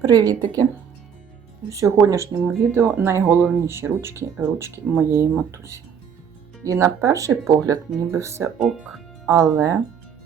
Привітики! У сьогоднішньому відео найголовніші ручки ручки моєї матусі. І на перший погляд, ніби все ок, але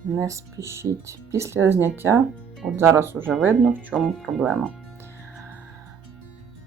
не спішіть. Після зняття, от зараз уже видно, в чому проблема.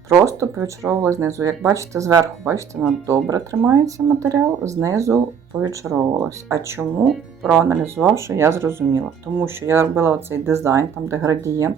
Просто повідчаровувала знизу. Як бачите, зверху, бачите, вона добре тримається матеріал, знизу повідчаровувалась. А чому? Проаналізувавши, я зрозуміла. Тому що я робила оцей дизайн, там де градієнт,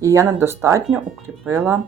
і я недостатньо укріпила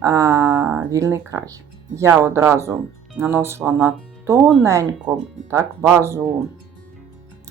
а, вільний край. Я одразу наносила на тоненько так, базу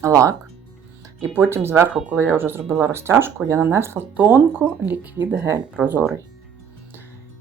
лак. І потім зверху, коли я вже зробила розтяжку, я нанесла тонко ліквід гель прозорий.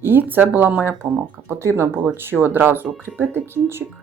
І це була моя помилка. Потрібно було чи одразу укріпити кінчик,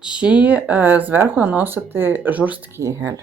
чи е, зверху наносити жорсткий гель.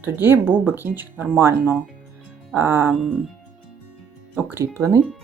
Тоді був би кінчик нормально е, укріплений.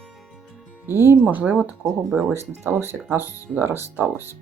І, можливо, такого би ось не сталося, як в нас зараз сталося.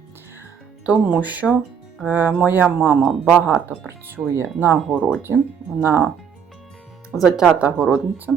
Тому що е, моя мама багато працює на городі, вона затята городниця.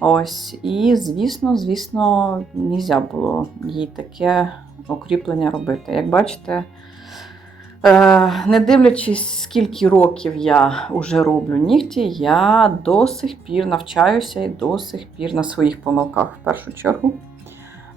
Ось, і, звісно, звісно, нельзя було їй таке укріплення робити. Як бачите, не дивлячись, скільки років я вже роблю нігті, я до сих пір навчаюся і до сих пір на своїх помилках в першу чергу,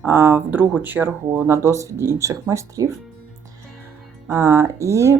а в другу чергу на досвіді інших майстрів. І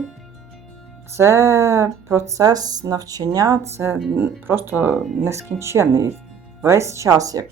це процес навчання, це просто нескінчений. Весь час, як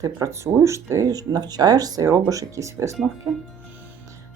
ти працюєш, ти навчаєшся і робиш якісь висновки,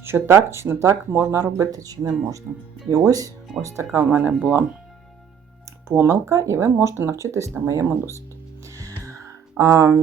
що так чи не так можна робити, чи не можна. І ось ось така в мене була помилка, і ви можете навчитись на моєму досвіді. А,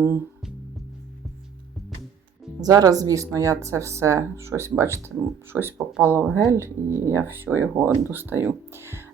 зараз, звісно, я це все щось, бачите, щось попало в гель, і я все його достаю.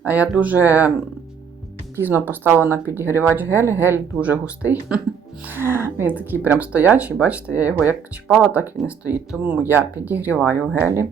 А я дуже пізно поставила на підігрівач гель. Гель дуже густий. Він такий прям стоячий, бачите, я його як чіпала, так і не стоїть. Тому я підігріваю гелі.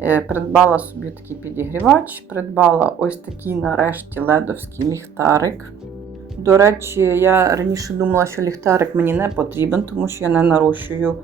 Е, Придбала собі такий підігрівач, придбала ось такий нарешті ледовський ліхтарик. До речі, я раніше думала, що ліхтарик мені не потрібен, тому що я не нарощую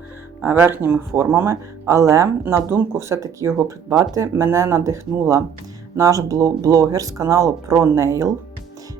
е, верхніми формами. Але на думку все-таки його придбати, мене надихнула наш блогер з каналу ProNail.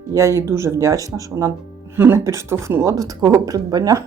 Я їй дуже вдячна, що вона мене підштовхнула до такого придбання.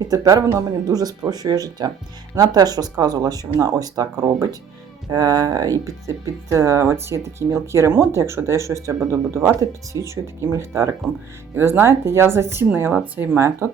І тепер вона мені дуже спрощує життя. Вона теж розказувала, що вона ось так робить. Е, І під під е, оці такі мілкі ремонти, якщо десь щось треба добудувати, підсвічує таким ліхтариком. І ви знаєте, я зацінила цей метод.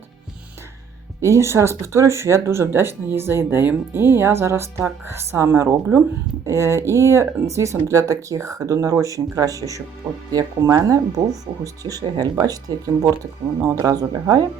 І ще раз повторюю, що я дуже вдячна їй за ідею. І я зараз так саме роблю. Е, І, звісно, для таких донарощень краще, щоб, от як у мене, був густіший гель. Бачите, яким бортиком воно одразу лягає.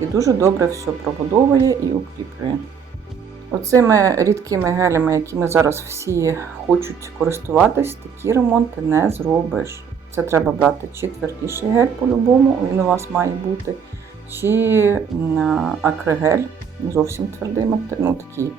І дуже добре все пробудовує і укріплює. Оцими рідкими гелями, якими зараз всі хочуть користуватись, такі ремонти не зробиш. Це треба брати чи твердіший гель по-любому, він у вас має бути, чи акригель, зовсім твердий ну такий.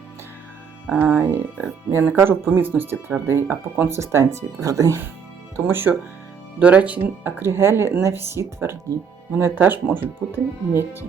Я не кажу по міцності твердий, а по консистенції твердий. Тому що, до речі, акригелі не всі тверді, вони теж можуть бути м'які.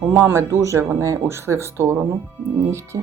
У мами дуже вони ушли в сторону нігті.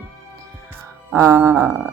А,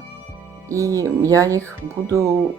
І я їх буду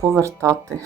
повертати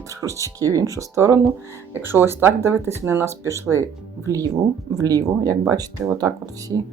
трошечки в іншу сторону. Якщо ось так дивитись, вони у нас пішли вліво, вліво, як бачите, отак от всі.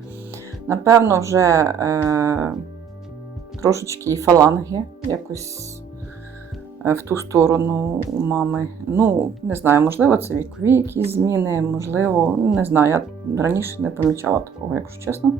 Напевно, вже е, трошечки і фаланги якось в ту сторону у мами. Ну, не знаю, можливо, це вікові якісь зміни, можливо, не знаю. Я раніше не помічала такого, якщо чесно,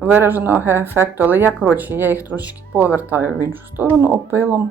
вираженого ефекту. Але я, коротше, я їх трошечки повертаю в іншу сторону опилом.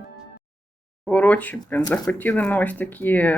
Коротше, блін, захотіли ми ось такі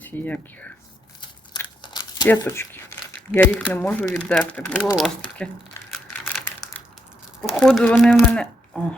ці яких сіточки. Я їх не можу віддерти. Було у вас таке. Походу, вони в мене. О,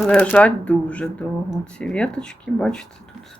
лежать дуже довго. Ці віточки, бачите, тут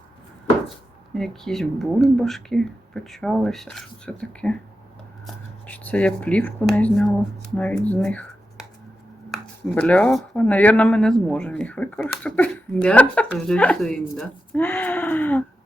якісь бульбашки почалися. Що це таке? Чи це я плівку не зняла навіть з них? Бляха, навірно, ми не зможемо їх використати. Да? Їм, да?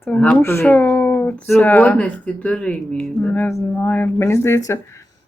Тому Гапли. що це... Срок теж імеють, да? Не знаю. Мені здається,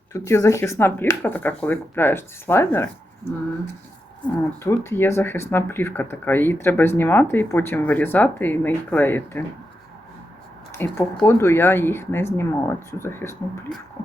тут є захисна плівка така, коли купляєш ці слайдери. О, Тут є захисна плівка така. Її треба знімати і потім вирізати і не клеїти. І по ходу я їх не знімала, цю захисну плівку.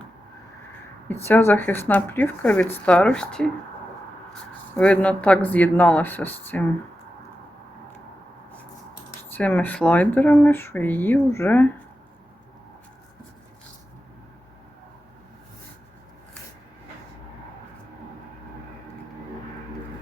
І ця захисна плівка від старості, видно, так з'єдналася з цим. З цими слайдерами, що її вже.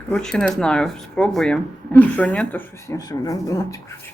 Коротше, не знаю, спробуємо. Якщо ні, то щось інше будемо думати. Коротше.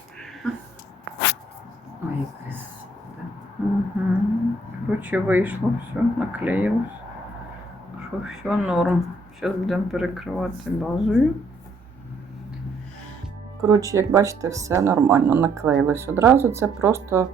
Угу. Коротше, вийшло, все, наклеїлось. Що все норм. Зараз будемо перекривати базою. Коротше, як бачите, все нормально наклеїлось одразу. Це просто.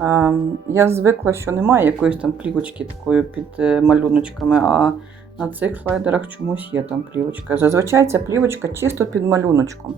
ем, я звикла, що немає якоїсь там плівочки такої під е, малюночками, а на цих слайдерах чомусь є там плівочка. Зазвичай ця плівочка чисто під малюночком.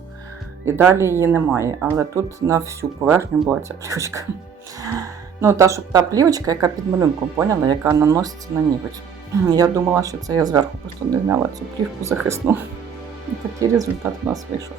І далі її немає. Але тут на всю поверхню була ця плівочка. Ну, та, щоб та плівочка, яка під малюнком, поняла, яка наноситься на ніготь. Я думала, що це я зверху просто не зняла цю плівку захисну. І такий результат у нас вийшов.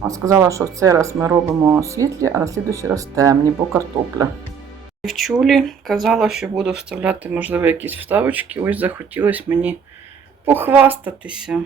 А сказала, що в цей раз ми робимо світлі, а на слідуючий раз темні, бо картопля. Дівчулі казала, що буду вставляти, можливо, якісь вставочки. Ось захотілося мені похвастатися,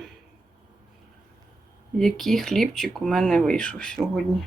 який хлібчик у мене вийшов сьогодні.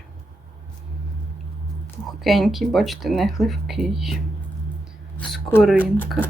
Пухкенький, бачите, не гливкий. Скоринка.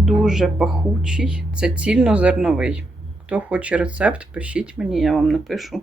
Дуже пахучий. Це цільнозерновий. Хто хоче рецепт, пишіть мені, я вам напишу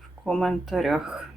в коментарях.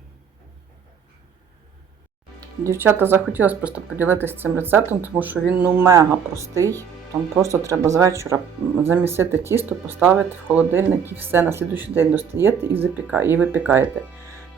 Дівчата захотілося просто поділитися цим рецептом, тому що він ну мега простий. Там просто треба з вечора замісити тісто, поставити в холодильник і все на слідуючий день достаєте і запікаєте, і випікаєте.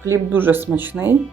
Хліб дуже смачний.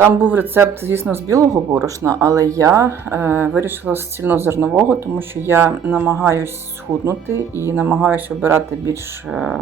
Там був рецепт, звісно, з білого борошна, але я е, вирішила з цільнозернового, тому що я намагаюсь схуднути і намагаюся обирати більш е,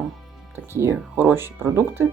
такі хороші продукти.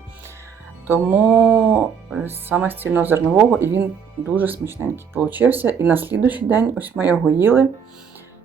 Тому е, саме з цільнозернового і він дуже смачненький получився. І на слідуючий день ось ми його їли,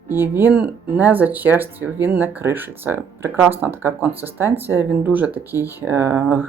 і він не зачерствів, він не кришиться. Прекрасна така консистенція, він дуже такий, е, е,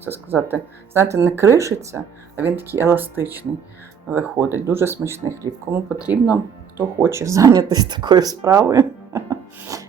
це сказати, знаєте, не кришиться, а він такий еластичний виходить. Дуже смачний хліб. Кому потрібно, хто хоче зайнятися такою справою.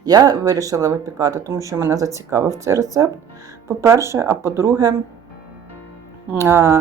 Я вирішила випікати, тому що мене зацікавив цей рецепт. По-перше, а по-друге,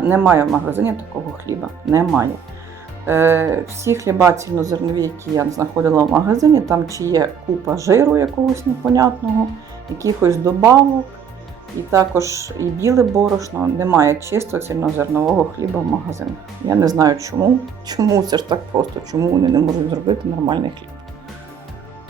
немає в магазині такого хліба. Немає. Е, Всі хліба цільнозернові, які я знаходила в магазині, там чи є купа жиру якогось непонятного, якихось добавок, і також і біле борошно. Немає чисто цільнозернового хліба в магазинах. Я не знаю чому. Чому це ж так просто, чому вони не можуть зробити нормальний хліб.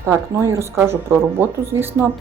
Так, ну і розкажу про роботу, звісно.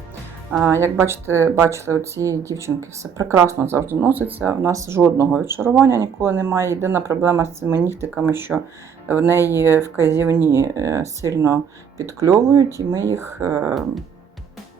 Як бачите, бачили, у цієї дівчинки все прекрасно завжди носиться. У нас жодного відшарування ніколи немає. Єдина проблема з цими нігтиками, що в неї вказівні е, сильно підкльовують, і ми їх е,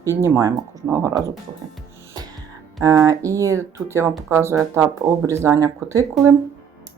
піднімаємо кожного разу трохи. Е, І тут я вам показую етап обрізання кутикули.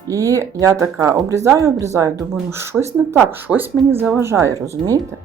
І я така обрізаю, обрізаю, думаю, ну щось не так, щось мені заважає, розумієте?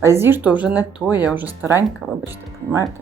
А зір то вже не той, я вже старенька, вибачте, розумієте?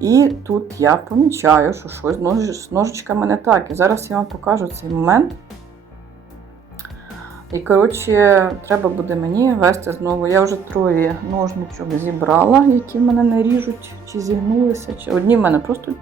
І тут я помічаю, що щось з нож- з ножичками не так. І зараз я вам покажу цей момент. І, коротше, треба буде мені вести знову. Я вже троє ножничок зібрала, які в мене не ріжуть, чи зігнулися, чи одні в мене просто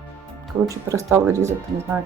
коротше, перестали різати, не знаю.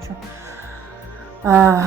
Е,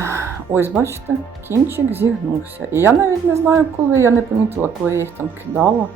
ось, бачите, кінчик зігнувся. І я навіть не знаю, коли. Я не помітила, коли я їх там кидала.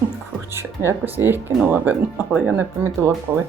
Коротше, якось я їх кинула, видно, але я не помітила коли.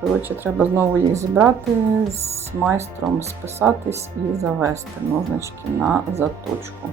Коротше, треба знову їх зібрати, з майстром списатись і завести ножнички на заточку.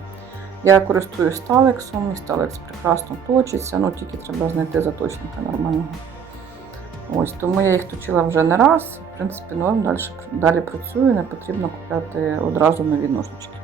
Я користуюсь сталексом, і сталекс прекрасно точиться, ну тільки треба знайти заточника нормального. Ось, тому я їх точила вже не раз. В принципі, норм далі, далі працюю, не потрібно купляти одразу нові ножнички.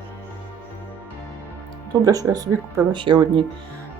Добре, що я собі купила ще одні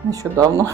нещодавно.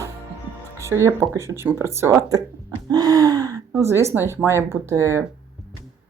Так що є поки що чим працювати. Ну, звісно, їх має бути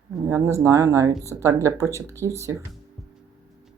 Я не знаю навіть, це так для початківців.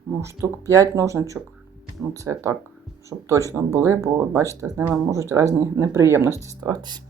Ну, штук 5 ножничок. Ну, це так, щоб точно були, бо бачите, з ними можуть різні неприємності ставатися.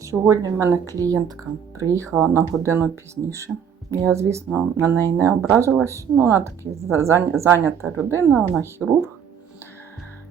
Сьогодні в мене клієнтка приїхала на годину пізніше. Я, звісно, на неї не образилась. Ну, вона така зайнята людина, вона хірург.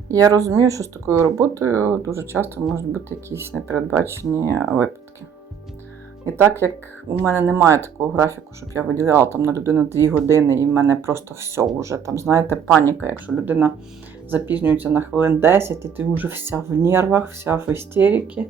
Я розумію, що з такою роботою дуже часто можуть бути якісь непередбачені випадки. І так як у мене немає такого графіку, щоб я виділяла там на людину 2 години, і в мене просто все вже там, знаєте, паніка, якщо людина запізнюється на хвилин 10, і ти вже вся в нервах, вся в істеріки.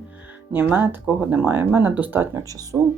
Ні, в мене такого немає. В мене достатньо часу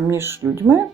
між людьми,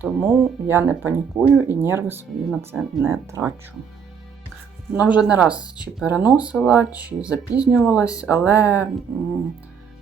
тому я не панікую і нерви свої на це не трачу. Ну, вже не раз чи переносила, чи запізнювалась, але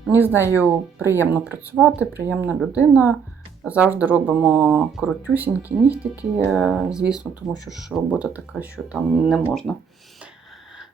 мені з нею приємно працювати, приємна людина. Завжди робимо коротюсінькі нігтики, е, звісно, тому що ж робота така, що там не можна.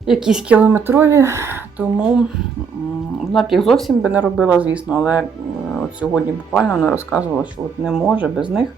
Якісь кілометрові, тому вона б зовсім би не робила, звісно, але е, от сьогодні буквально вона розказувала, що от не може без них,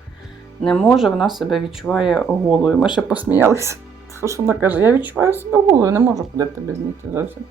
не може, вона себе відчуває голою. Ми ще посміялися. Що вона каже, я відчуваю себе голою, не можу ходити без нігтів зовсім.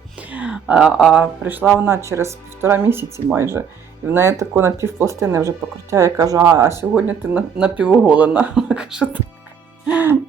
А, а прийшла вона через півтора місяці майже. І в неї тако напівпластини вже покриття. Я кажу, а, а сьогодні ти на- напівоголена. Вона каже, так.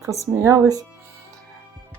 Посміялись.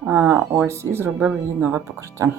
А, ось, і зробили їй нове покриття.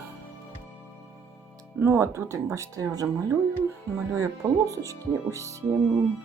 Ну, а тут, як бачите, я вже малюю. Малюю полосочки усім.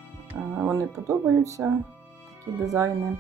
Вони подобаються, такі дизайни.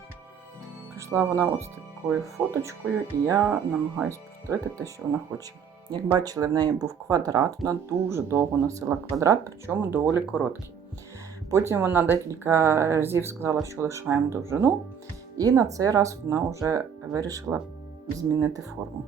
Прийшла вона от з такою фоточкою, і я намагаюся повторити те, що вона хоче. Як бачили, в неї був квадрат, вона дуже довго носила квадрат, причому доволі короткий. Потім вона декілька разів сказала, що лишаємо довжину, і на цей раз вона вже вирішила змінити форму.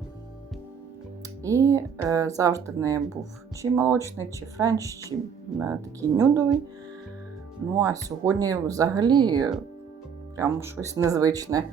І е, завжди в неї був чи молочний, чи френч, чи е, такий нюдовий. Ну а сьогодні взагалі прям щось незвичне.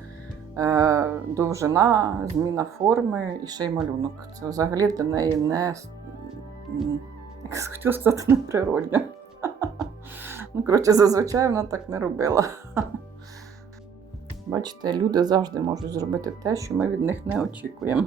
Е, довжина, зміна форми і ще й малюнок. Це взагалі для неї не хотіла сказати, неприродньо. Ну, коротше, зазвичай вона так не робила. Бачите, люди завжди можуть зробити те, що ми від них не очікуємо.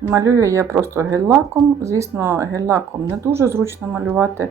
Малюю я просто гель-лаком. Звісно, гель-лаком не дуже зручно малювати,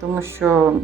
тому що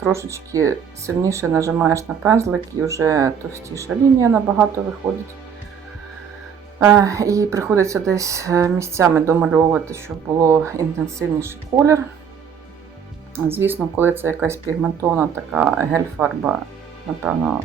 трошечки сильніше нажимаєш на пензлик і вже товстіша лінія набагато виходить. Е, І приходиться десь е, місцями домальовувати, щоб було інтенсивніший колір. Звісно, коли це якась пігментована така гель-фарба, напевно,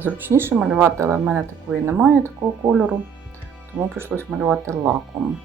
зручніше малювати, але в мене такої немає, такого кольору, тому прийшлось малювати лаком.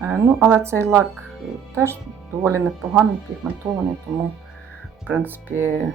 Е, Ну, але цей лак теж доволі непоганий, пігментований, тому, в принципі,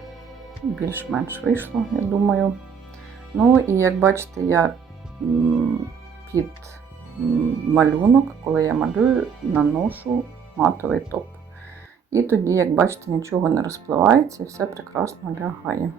більш-менш вийшло, я думаю. Ну, і як бачите, я під малюнок, коли я малюю, наношу матовий топ. І тоді, як бачите, нічого не розпливається і все прекрасно лягає.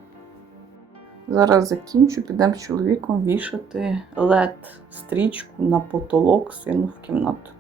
Зараз закінчу, підемо з чоловіком вішати LED-стрічку на потолок сину в кімнату.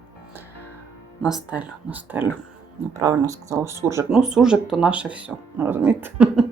На стелю, на стелю. Неправильно сказала суржик. Ну, суржик то наше все, розумієте?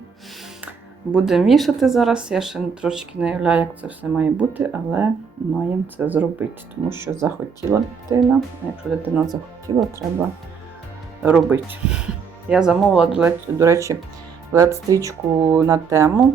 Будемо вішати зараз. Я ще трошки не уявляю, як це все має бути, але маємо це зробити, тому що захотіла дитина. А якщо дитина захотіла, треба робити. Я замовила, до речі, LED-стрічку на тему.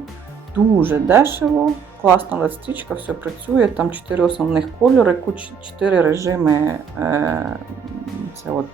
Дуже дешево, класна LED-стрічка, все працює. Там чотири основних кольори, чотири режими е, це от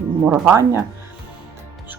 моргання,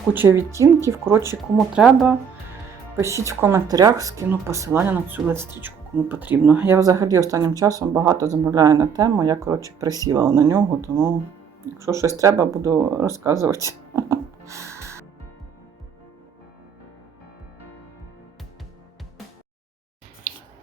куча відтінків. Коротше, кому треба, пишіть в коментарях, скину посилання на цю LED-стрічку, кому потрібно. Я взагалі останнім часом багато замовляю на тему. Я, коротше, присіла на нього, тому якщо щось треба, буду розказувати.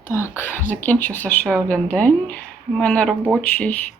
Так, закінчився ще один день у мене робочий.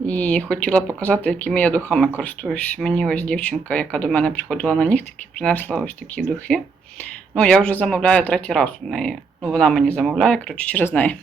І хотіла показати, якими я духами користуюсь. Мені ось дівчинка, яка до мене приходила на нігтики, принесла ось такі духи. Ну, я вже замовляю третій раз у неї. Ну, вона мені замовляє, коротше, через неї.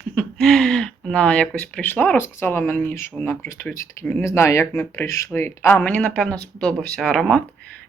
Вона якось прийшла, розказала мені, що вона користується такими. Не знаю, як ми прийшли. А, мені, напевно, сподобався аромат.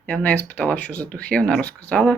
Я в неї спитала, що за духи, вона розказала.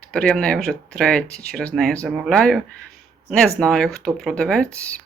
Тепер я в неї вже третій через неї замовляю. Не знаю, хто продавець.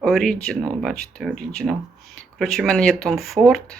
Оріджинал, бачите, оріджинал. Коротше, в мене є Tom Ford,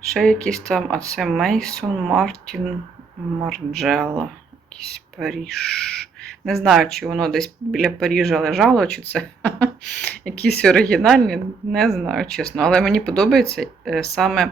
ще якийсь там, а це Мейсон Мартін Марджелла. Якийсь Паріж. Не знаю, чи воно десь біля Парижа лежало, чи це якісь оригінальні, не знаю, чесно. Але мені подобається е, саме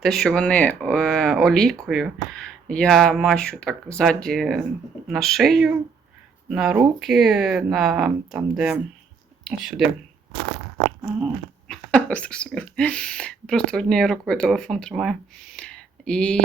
те, що вони е, олійкою. Я мащу так ззаді на шию, на руки, на там, де сюди. Просто однією рукою телефон тримаю. І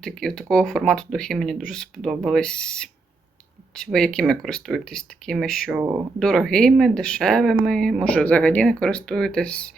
такі, такого формату духи мені дуже сподобались. Ви якими користуєтесь? Такими, що дорогими, дешевими, може, взагалі не користуєтесь,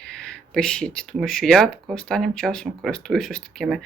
пишіть, тому що я останнім часом користуюсь ось такими.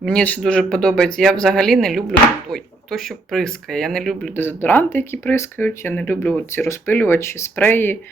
Мені ще дуже подобається. Я взагалі не люблю той, то, що прискає. Я не люблю дезодоранти, які прискають, я не люблю ці розпилювачі, спреї.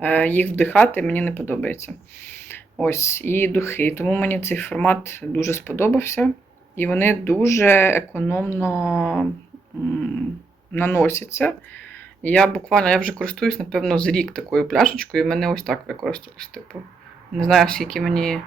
Е, Їх вдихати мені не подобається. Ось, і духи. Тому мені цей формат дуже сподобався. І вони дуже економно наносяться. Я буквально я вже користуюсь, напевно, з рік такою пляшечкою, і мене ось так використовувалось. Типу. Не знаю, скільки мені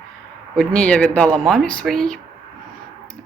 одні я віддала мамі своїй.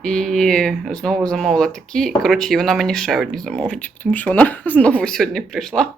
І знову замовила такі. Коротше, і вона мені ще одні замовить, тому що вона знову сьогодні прийшла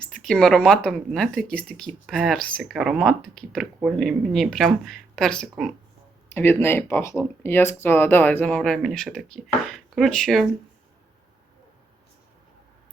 з таким ароматом. Знаєте, якийсь такий персик, аромат такий прикольний. Мені прям персиком від неї пахло. І я сказала, давай, замовляй мені ще такі. Коротше,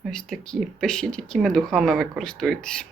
ось такі. Пишіть, якими духами ви користуєтесь.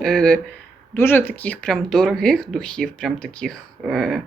Е, Дуже таких прям дорогих духів, прям таких е,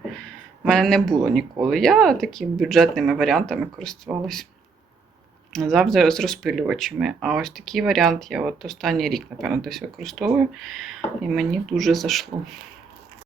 в мене не було ніколи. Я такими бюджетними варіантами користувалась. Завжди з розпилювачами. А ось такий варіант я от останній рік, напевно, десь використовую. І мені дуже зайшло.